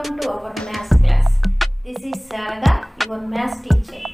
welcome to our math class. This is Sarada, your math teacher.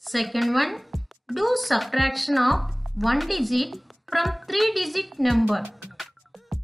Second one do subtraction of one digit from three digit number.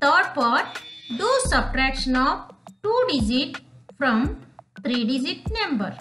Third part do subtraction of two digit from three digit number.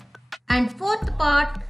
And fourth part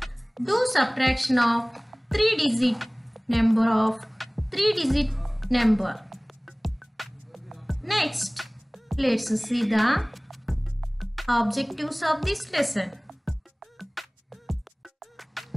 do subtraction of three digit number of three digit number. Next, let's see the objectives of this lesson.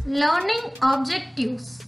Learning objectives.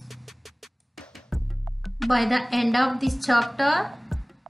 By the end of this chapter,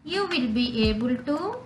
you will be able to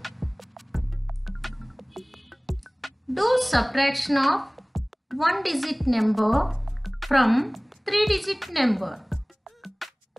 do subtraction of one digit number from three digit number.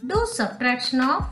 Do subtraction of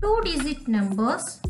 two digit numbers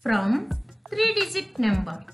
from three digit number.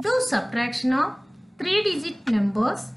Do subtraction of three digit numbers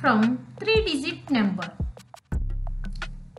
from three digit number.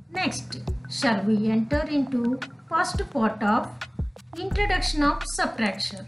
Next, shall we enter into first part of introduction of subtraction.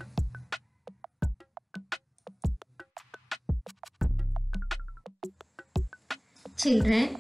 Children,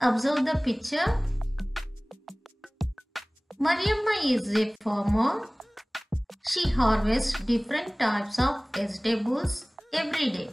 observe the picture. Mariamma is a farmer. She harvests different types of vegetables every day.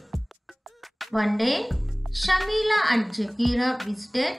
One day, Shamila and Jagira visited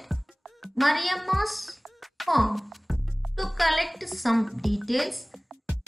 Mariamma's farm to collect some details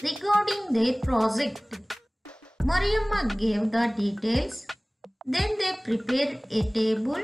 regarding their project. Mariamma gave the details. Then they prepared a table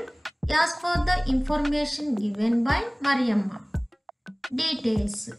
as for the information given by Mariamma. Details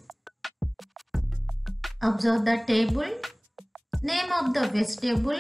Observe the table. Name of the vegetable,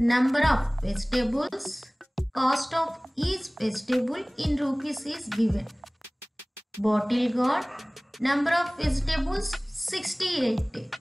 number of vegetables, cost of each vegetable in rupees is given. Bottle gourd, number of vegetables 68.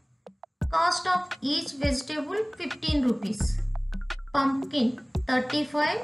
Cost of each vegetable 15 rupees. Pumpkin 35.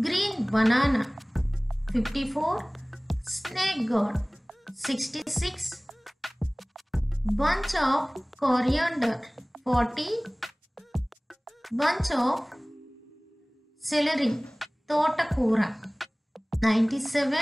Green banana 54. Snake gourd 66 bunch of coriander 40 bunch of celery totakura 97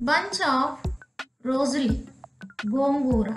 bunch of roselle gongura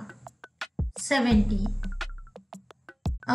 70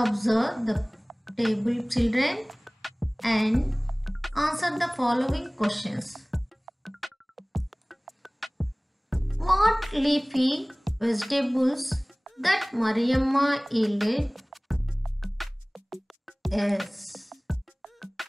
observe the table children and answer the following questions. What leafy vegetables that Mariamma yielded is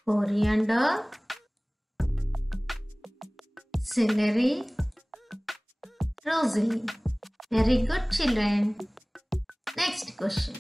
coriander, celery, roselle. Very good children. Next question.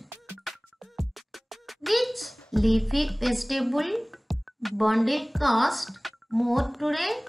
Which leafy vegetable bundle cost more today?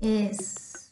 Yes,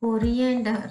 coriander.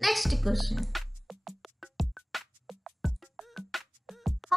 Next question.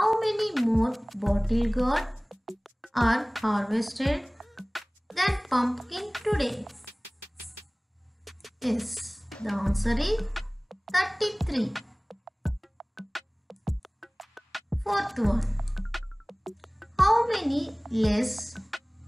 How many more bottle gourd are harvested than pumpkin today? Yes, the answer is 33. Fourth one. How many less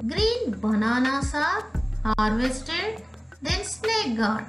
green bananas are harvested than snake gourd?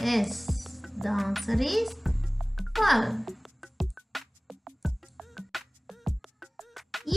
Yes, the answer is 12.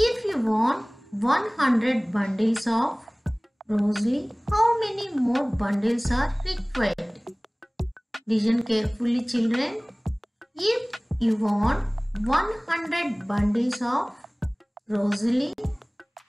If you want 100 bundles of roselle, how many more bundles are required? Listen carefully children. If you want 100 bundles of roselle,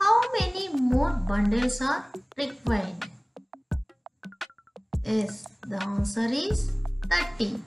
how many more bundles are required? Yes, the answer is 30.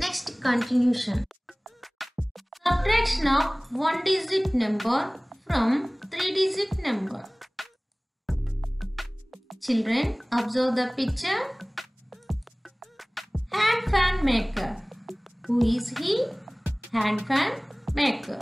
Next continuation. Subtraction of one digit number from three digit number. Children, observe the picture. Hand fan maker. Who is he? Hand fan maker.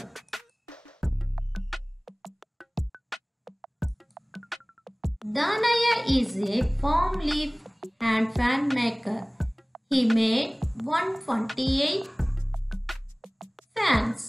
Danaya is a palm leaf hand fan maker. He made 128 fans.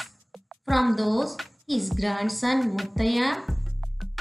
From those, his grandson Muttaya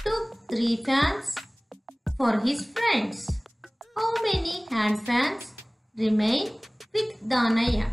took three fans for his friends. How many hand fans remain with Danaya?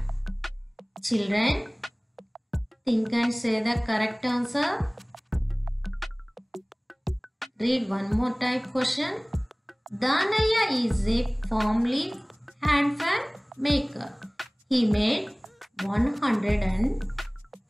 Children, think and say the correct answer. Read one more type question. Danaya is a leaf hand fan maker. He made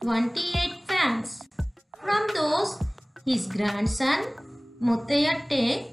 128 fans. From those, his grandson Muttaya take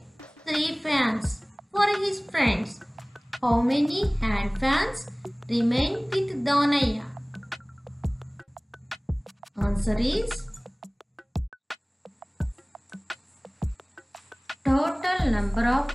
3 fans for his friends. How many hand fans remain with Danaya? Answer is total number of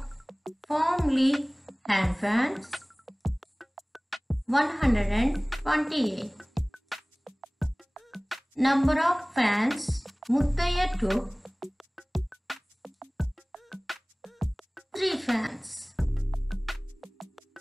leaf hand fans 128 number of fans Muttaya took 3 fans.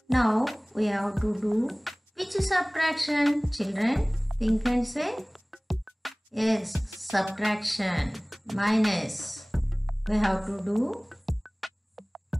Now we have to do which subtraction children? Think and say. Yes subtraction minus. We have to do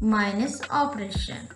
minus operation.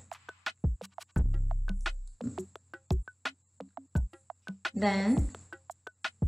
Then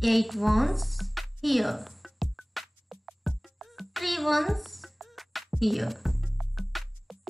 8 ones here, 3 ones here.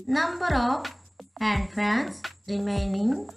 Number of hand fans remaining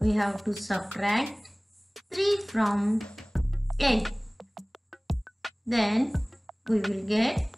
we have to subtract 3 from 8. Then we will get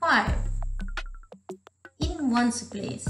5 in ones place.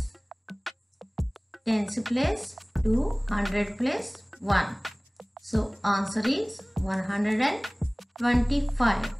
Tens place 2, 100 place 1. So answer is 125.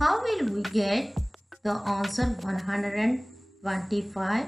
How will we get the answer 125?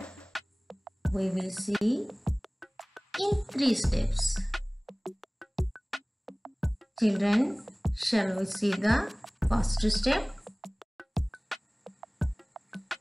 We will see in three steps. Children, shall we see the first step?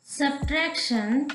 Subtraction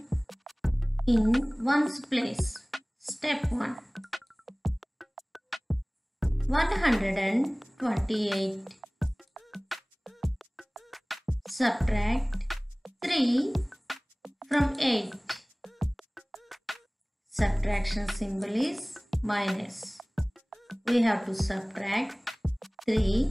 in ones place. Step 1. 128. Subtract 3 from 8. Subtraction symbol is minus. We have to subtract 3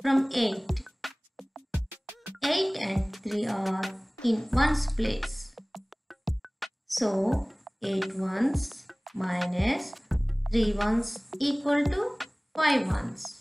from 8. 8 and 3 are in ones place. So 8 ones minus 3 ones equal to 5 ones.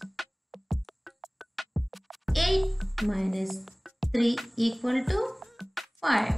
8 minus 3 equal to 5.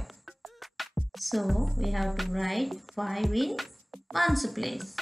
So we have to write 5 in ones place.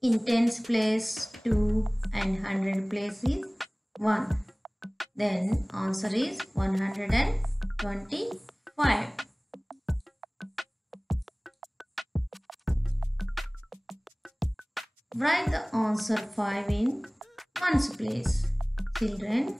In tens place 2 and hundred place is 1. Then answer is 125. Write the answer 5 in ones place. Children,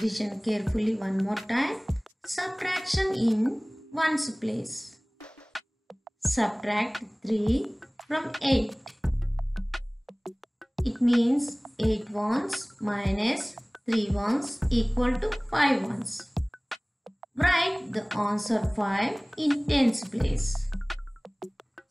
listen carefully one more time. Subtraction in ones place. Subtract 3 from 8. It means 8 ones minus 3 ones equal to 5 ones. Write the answer 5 in tens place.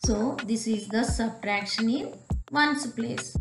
So this is the subtraction in ones place.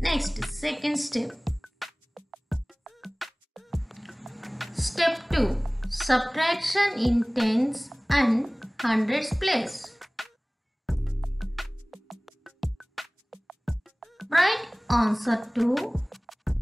Next, second step. Step 2. Subtraction in tens and hundreds place. Write answer 2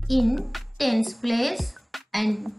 in tens place and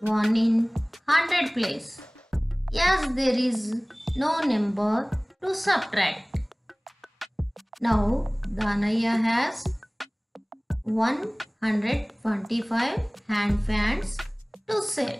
1 in hundred place. Yes, there is no number to subtract. Now, Danaya has 125 hand fans to sell.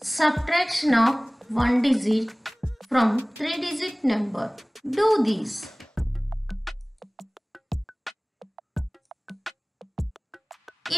Subtraction of one digit from three digit number. Do this.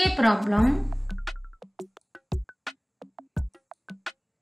A problem.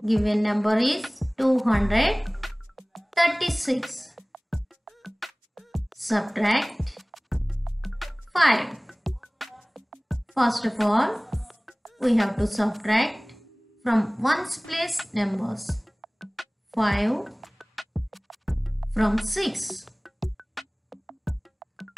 Given number is 236. Subtract 5. First of all, we have to subtract from ones place numbers. 5 from 6.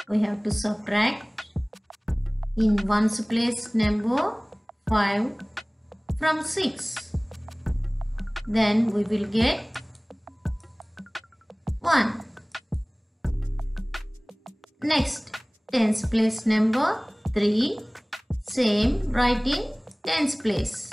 We have to subtract in ones place number 5 from 6. Then we will get 1. Next, tens place number 3. Same, write in tens place.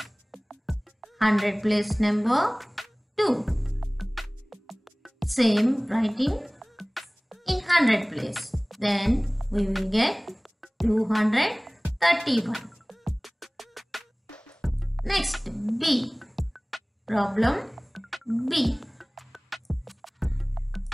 Hundred place number 2. Same, writing in hundred place. Then we will get 231. Next, B. Problem B.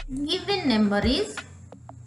Given number is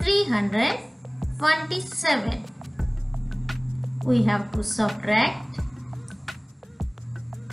327. We have to subtract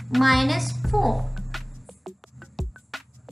minus 4.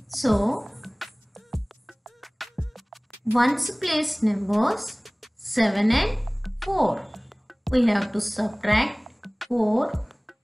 So, ones place numbers 7 and 4. We have to subtract 4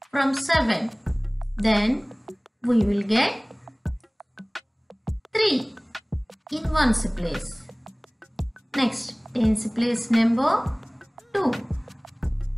from 7. Then we will get 3 in ones place. Next, tens place number 2.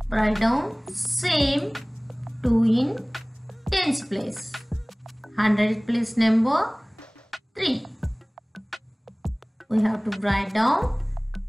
Write down same 2 in tens place. Hundred place number 3. We have to write down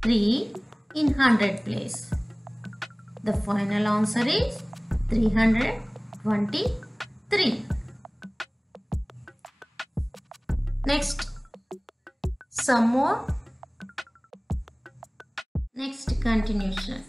3 in hundred place. The final answer is 323. Next, some more. Next continuation.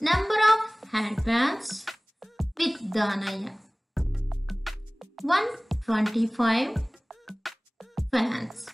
Number of handpans with Danaya. 125 fans.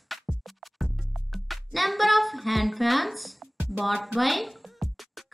Number of hand fans bought by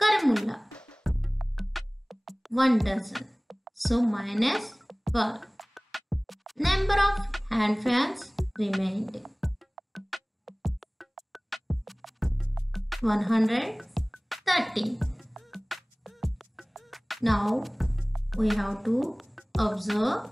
Karamulla. 1 dozen. So minus 1. Number of hand fans remained 113. Now we have to observe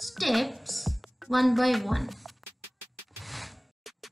steps one by one.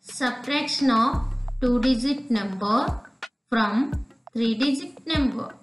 Subtraction of two digit number from three digit number.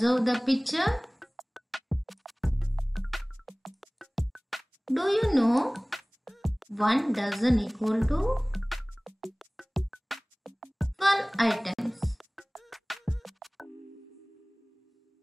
Observe the picture. Do you know 1 dozen equal to 12 items?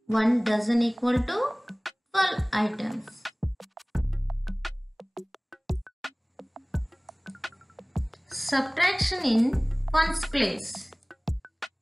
1 dozen equal to 12 items. Subtraction in ones place.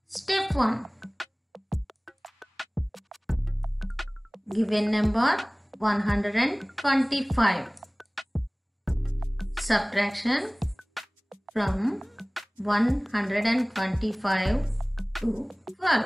Step 1. Given number 125. Subtraction from 125 to 12.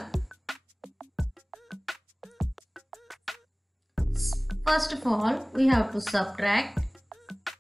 First of all, we have to subtract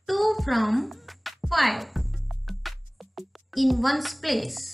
2 from 5 in ones place.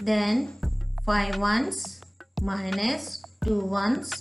Then 5 ones minus 2 ones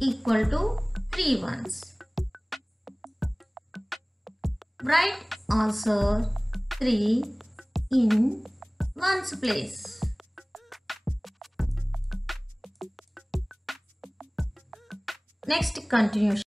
equal to 3 ones. Write answer 3 in ones place. Next continuation.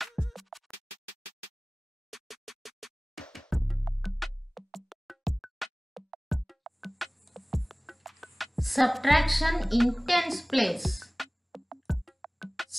Subtraction in tens place.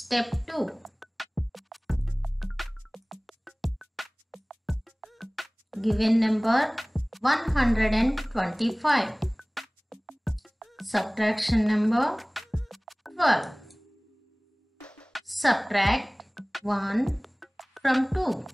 Step 2. Given number 125. Subtraction number 12. Subtract 1 from 2.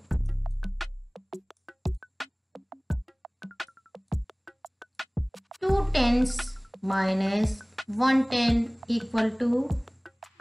Two tens minus 110 equal to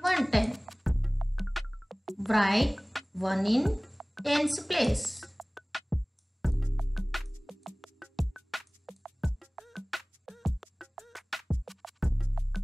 110. Write 1 in tens place.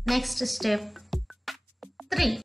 Next step 3.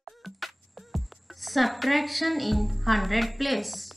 Subtraction in 100 place.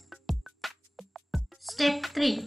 Step 3.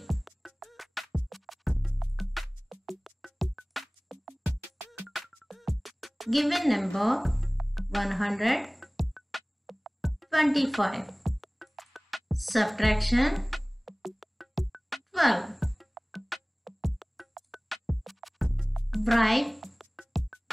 Given number 125. Subtraction 12. Write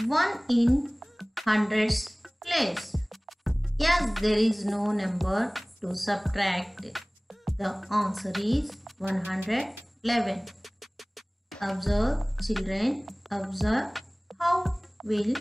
1 in hundreds place. Yes, there is no number to subtract. The answer is 111. Observe, children, observe how will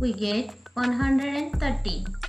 we get 130.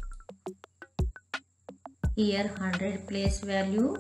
Here 100 place value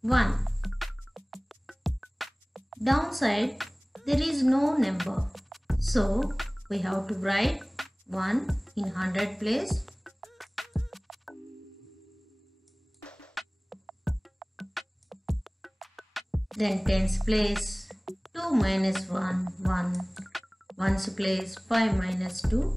1. Downside there is no number. So we have to write 1 in 100 place. Then tens place 2 minus 1 1 ones place 5 minus 2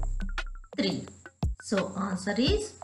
3 so answer is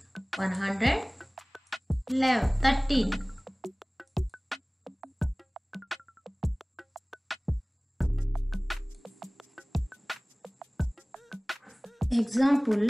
113 example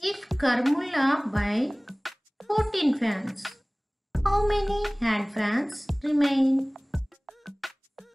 if Karmula buy 14 fans how many hand fans remain?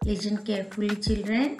Listen carefully children.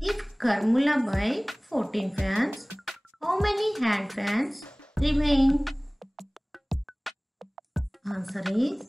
If Karmula buy 14 fans, how many hand fans remain? Answer is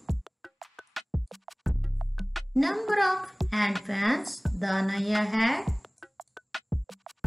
number of hand fans Danaya had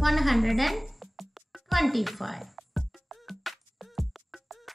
125.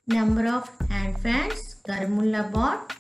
Number of hand fans Karmula bought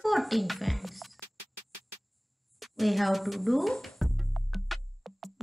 14 fans. We have to do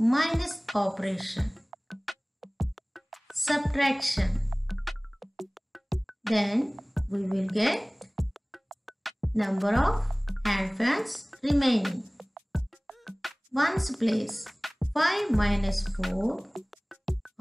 minus operation. Subtraction then we will get number of hand fans remaining. Ones place 5 minus 4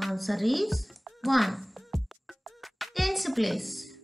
answer is 1 tens place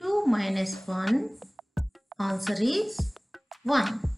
2 minus 1 answer is 1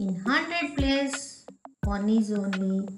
in 100 place, 1 is only,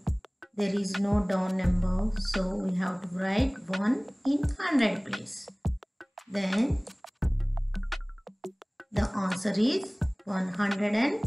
there is no down number. So we have to write 1 in 100 place. Then the answer is 111.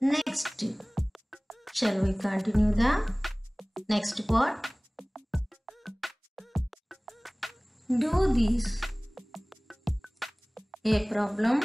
Next, shall we continue the next part? Do this a problem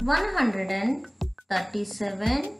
137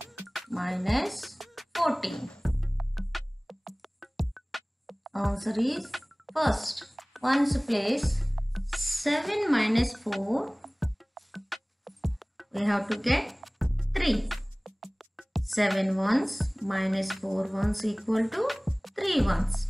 minus 14. Answer is first ones place 7 minus 4 we have to get 3. 7 ones minus 4 ones equal to 3 ones.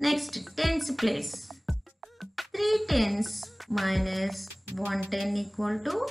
Next tens place 3 tens minus 110 equal to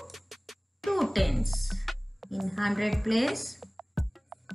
two tens. In 100 place,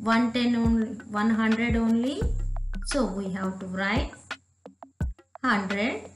110 only, 100 only. So we have to write 100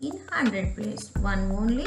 in 100 place. 1 only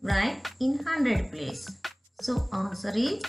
write in 100 place. So answer is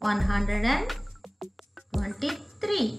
123.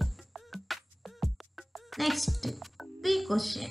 Next, B question.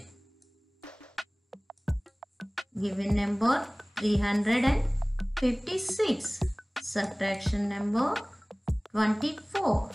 Given number 356. Subtraction number 24.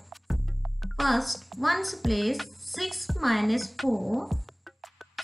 First, ones place 6 minus 4.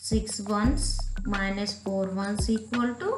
6 ones minus 4 ones equal to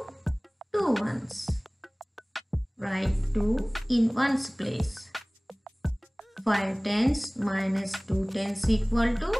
2 ones. Write 2 in ones place. 5 tens minus 2 tens equal to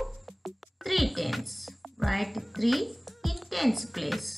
3 tens. Write 3 in tens place.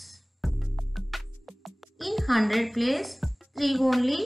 In 100 place, 3 only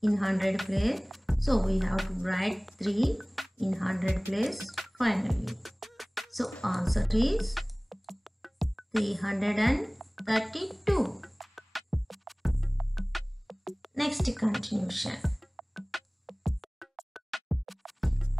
in 100 place. So we have to write 3 in 100 place finally. So answer is 332. Next continuation.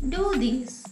Do this.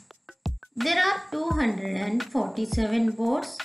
There are 247 boards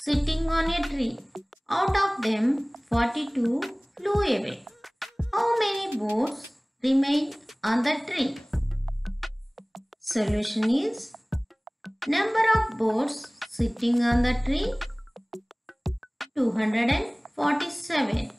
sitting on a tree. Out of them, 42 flew away. How many boards remain on the tree? Solution is number of boards sitting on the tree 247.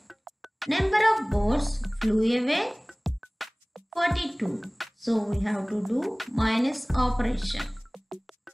Number of boards flew away 42. So we have to do minus operation.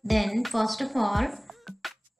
Then first of all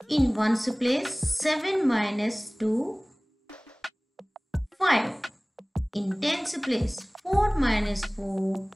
in ones place 7 minus 2 5. In tens place 4 minus 4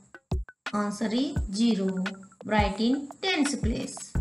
answer is 0. Write in tens place.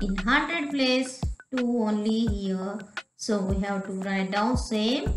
In hundred place 2 only here. So we have to write down same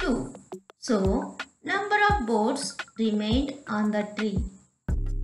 2. So number of boards remained on the tree.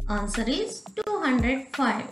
Answer is 205.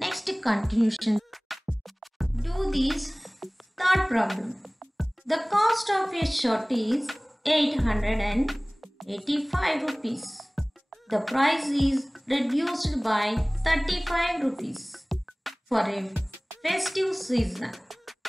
Next continuation. Do this third problem. The cost of a shirt is 885 rupees. The price is reduced by 35 rupees for a festive season.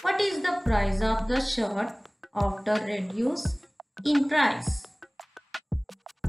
What is the price of the shirt after reduce in price?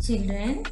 Children,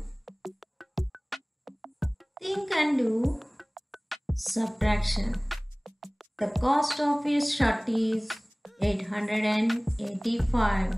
think and do subtraction. The cost of a shirt is 885.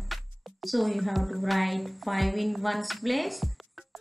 So you have to write 5 in ones place,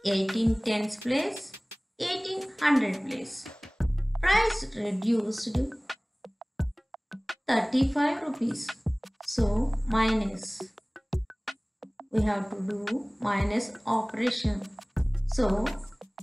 8 in tens place, 8 in hundred place. Price reduced 35 rupees. So minus. We have to do minus operation. So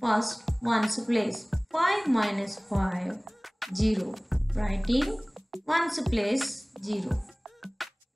first ones place 5 minus 5 0 writing ones place 0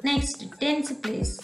next tens place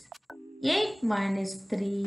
8 minus 3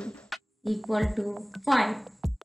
equal to 5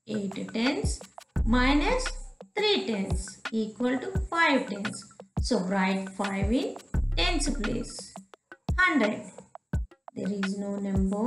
8 tens minus 3 tens equal to 5 tens so write 5 in tens place 100 there is no number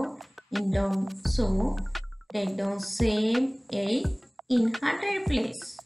in down so take down same 8 in 100 place.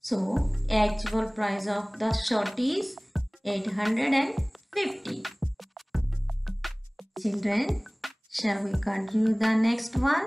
So actual price of the shirt is 850. Children, shall we continue the next one?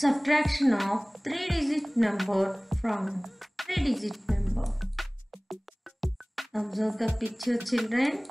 Subtraction of 3 digit number from 3 digit number. Observe the picture children.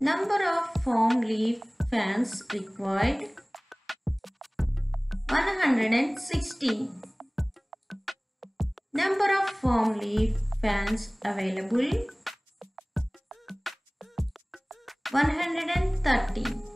Number of foam leaf fans required 116. Number of foam leaf fans available 130.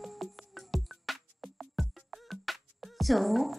So,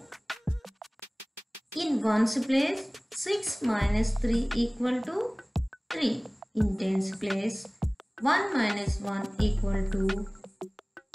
in ones place 6 minus 3 equal to 3. In tens place 1 minus 1 equal to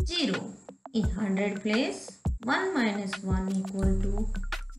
0. In hundred place 1 minus 1 equal to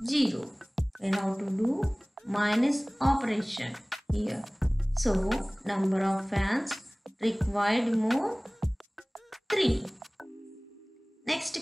0. And how to do minus operation here. So, number of fans required more 3.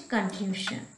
confusion.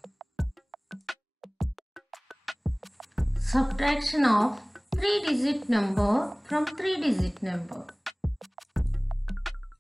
Subtraction of 3 digit number from 3 digit number.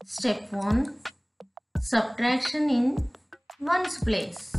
Step 1 Subtraction in ones place.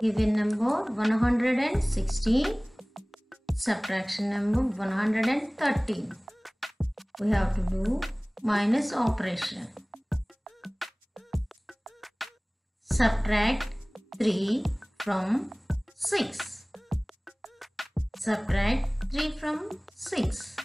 Given number 116, subtraction number 113. We have to do minus operation. Subtract 3 from 6. Subtract 3 from 6.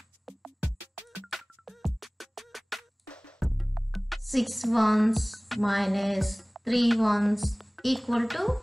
6 ones minus 3 ones equal to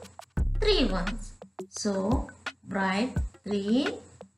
3 ones. So, write 3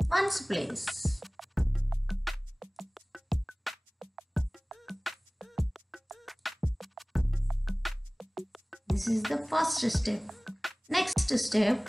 ones place. This is the first step. Next step.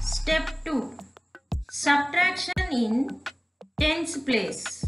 Step 2. Subtraction in tens place.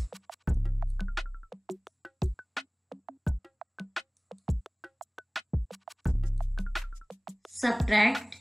Subtract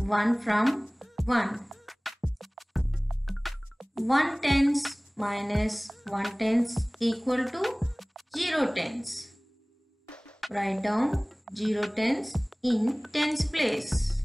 1 from 1. 1 tens minus 1 tens equal to 0 tens. Write down 0 tens in tens place.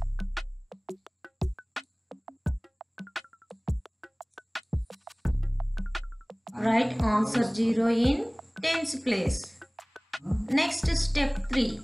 Write answer 0 in tens place. Next step 3.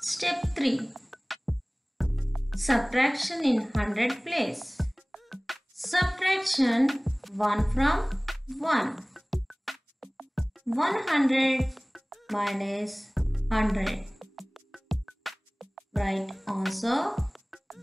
Step 3. Subtraction in 100 place. Subtraction 1 from 1. 100 minus 100. Write answer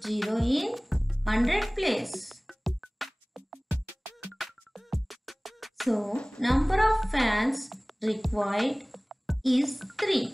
0 in 100 place. So, number of fans required is 3.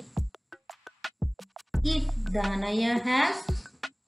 If Danaya has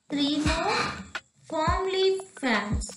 3 more leaf fans,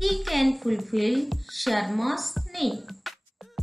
he can fulfill Sharma's need.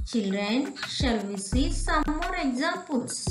Children, shall we see some more examples?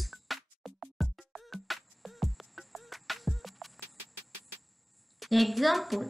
Example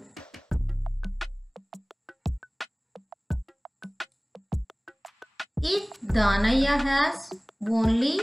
If Danaya has only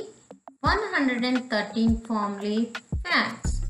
113 farm leaf fans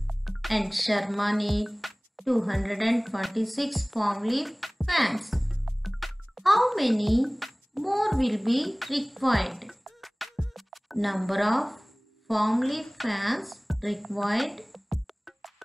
and Sharma need 226 farm leaf fans, how many more will be required? Number of leaf fans required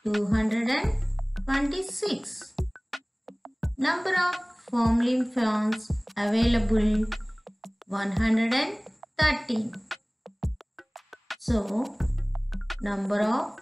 226. Number of leaf fans available 113. So, number of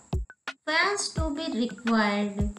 fans to be required,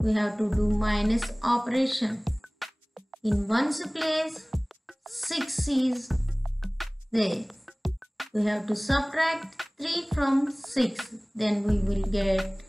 we have to do minus operation. In ones place, 6 is there. We have to subtract 3 from 6. Then we will get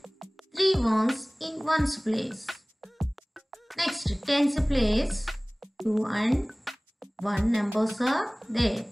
3 ones in ones place. Next, tens place, 2 and 1 numbers are there.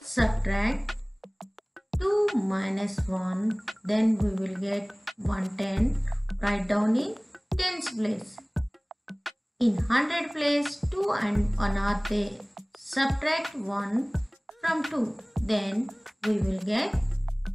Subtract 2 minus 1. Then we will get 110. Write down in tens place. In 100 place, 2 and 1 are there. Subtract 1 from 2. Then we will get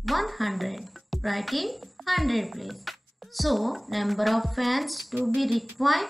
100. Write in 100 place. So, number of fans to be required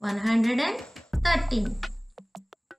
113.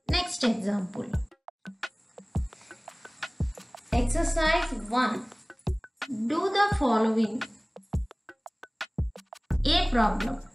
Next example. Exercise 1. Do the following. A problem.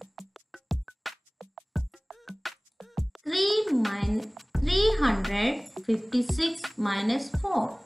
3 minus 356 minus 4.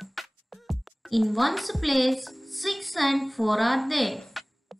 In ones place, 6 and 4 are there.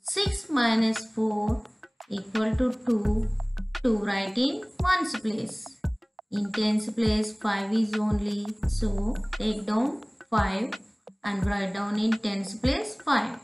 6 minus 4 equal to 2. 2 write in ones place. In tens place, 5 is only. So, take down 5 and write down in tens place 5.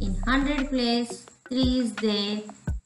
In 100 place, 3 is there.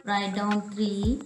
Write down 3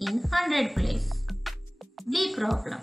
in 100 place. B problem.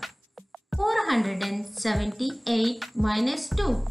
478 minus 2.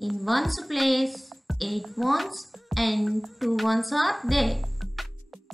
In ones place, 8 ones and 2 ones are there.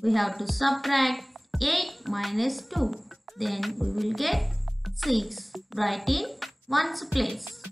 We have to subtract 8 minus 2. Then we will get 6. Write in ones place.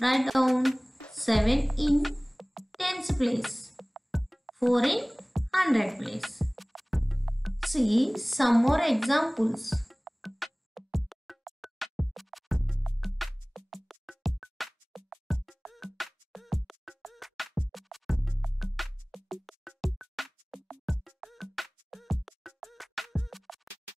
Write down 7 in tens place. 4 in hundred place. See some more examples.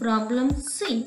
Problem C.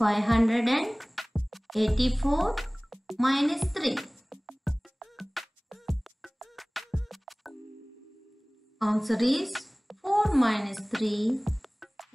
584 minus 3. Answer is 4 minus 3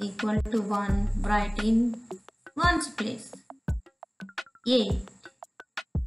equal to 1. Write in ones place. 8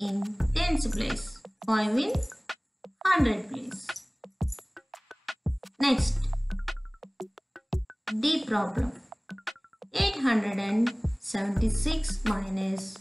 in tens place. 5 in hundred place. Next. D problem. 876 minus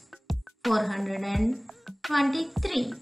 423.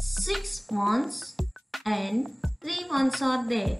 6 ones and 3 ones are there.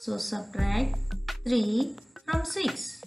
So subtract 3 from 6.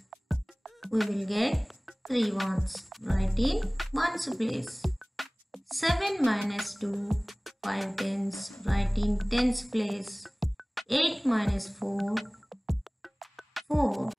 We will get 3 ones. Write in ones place. 7 minus 2, 5 tens. Write in tens place. 8 minus 4, 4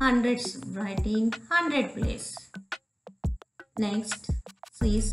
hundreds writing hundred place. Next, please.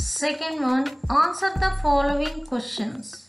Second one, answer the following questions.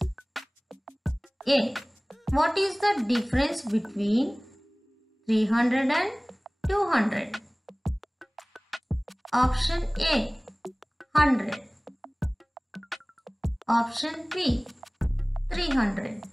A. What is the difference between 300 and 200? Option A. 100. Option B. 300.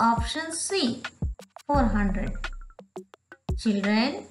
Option C. 400. Children,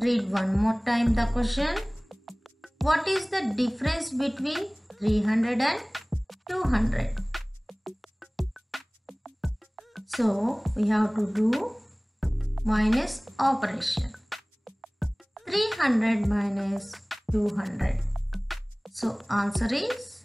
Read one more time the question. What is the difference between 300 and 200? So, we have to do minus operation. 300 minus 200. So, answer is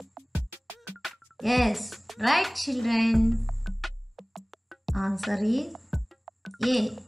yes. Right children. Answer is A.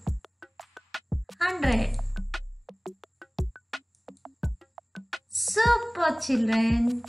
children.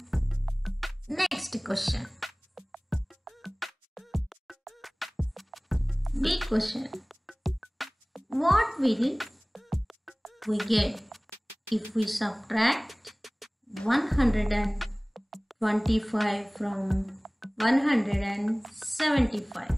Next question. B question. What will we get if we subtract 125 from 175?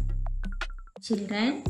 Children,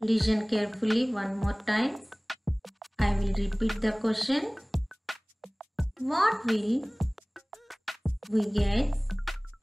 listen carefully one more time. I will repeat the question. What will we get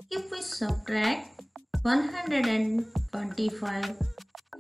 if we subtract 125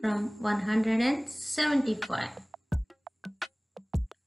from 175?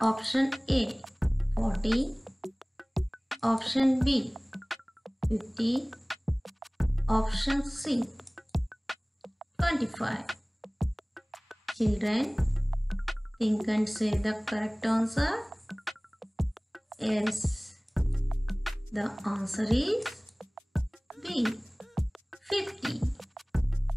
Option A 40 Option B 50 Option C 25 Children think and say the correct answer Yes. The answer is B. 50.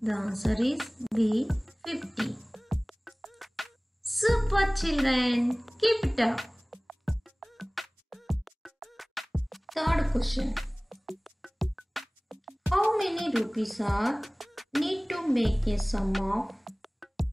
The answer is B. 50. Super children. Keep it up. Third question. How many rupees are need to make a sum of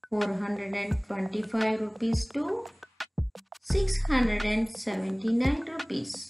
425 rupees to 679 rupees.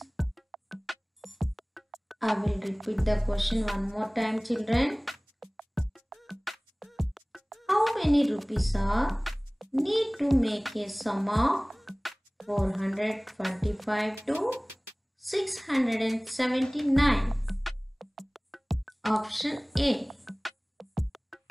I will repeat the question one more time children. How many rupees are need to make a sum of 425 to 679? Option A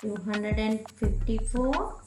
254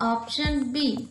Option B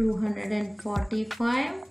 245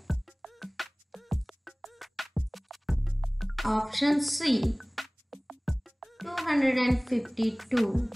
Option C 252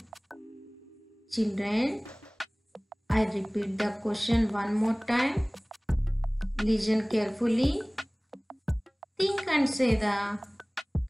Children, I repeat the question one more time. Listen carefully. Think and say the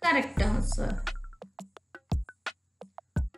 correct answer.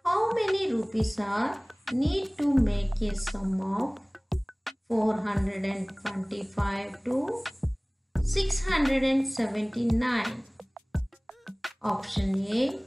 How many rupees are need to make a sum of 425 to 679? Option A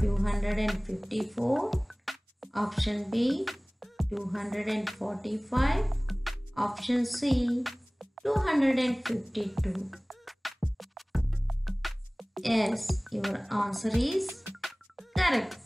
254 Option B 245 Option C 252 Yes, your answer is correct.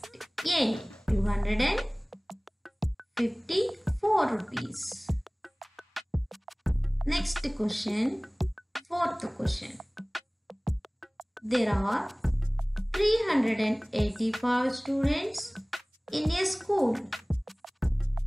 A 254 rupees. Next question, fourth question. There are 385 students in a school.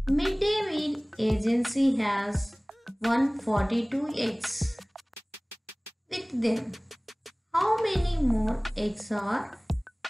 Midday Meal Agency has 142 eggs. With them, how many more eggs are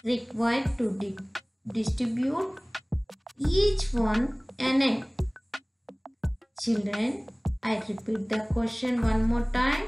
required to di distribute each one an egg? Children, I repeat the question one more time.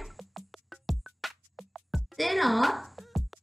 There are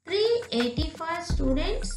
385 students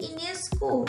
in a school.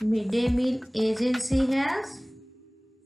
Midday Meal Agency has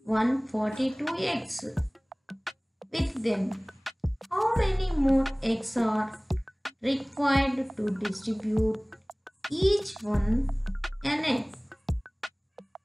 142 eggs. With them, how many more eggs are required to distribute each one an egg?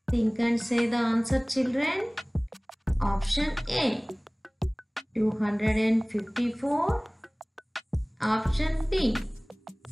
Think and say the answer children. Option A 254 Option B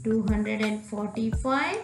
245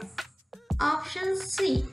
Option C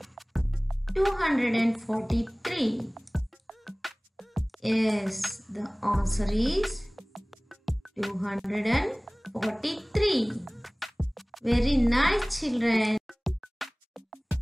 243 Yes, the answer is 243 Very nice children.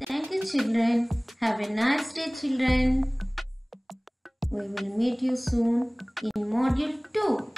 Thank you children. Have a nice day children we will meet you soon in Module 2.